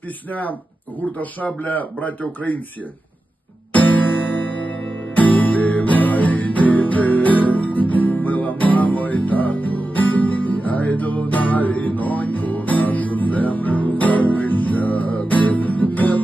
пісня гурта шабля браття українці.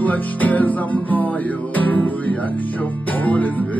Плачте за мною, якщо в полі згинути.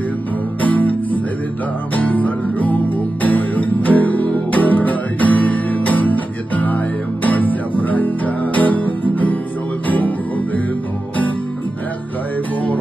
They won't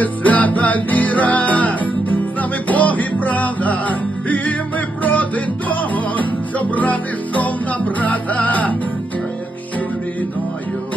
нами свята віра, з нами Бог і правда, і ми проти того, що брат ішов на брата. А якщо війною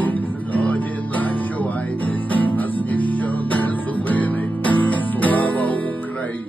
тоді начувайтесь, нас ніщо не зупинить. Слава Україні!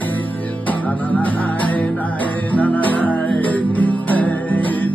На-на-най, най, на-най, най,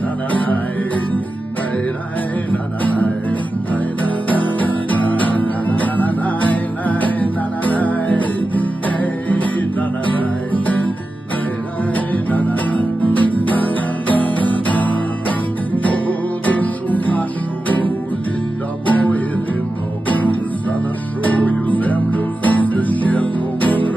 най, най.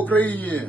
Україні!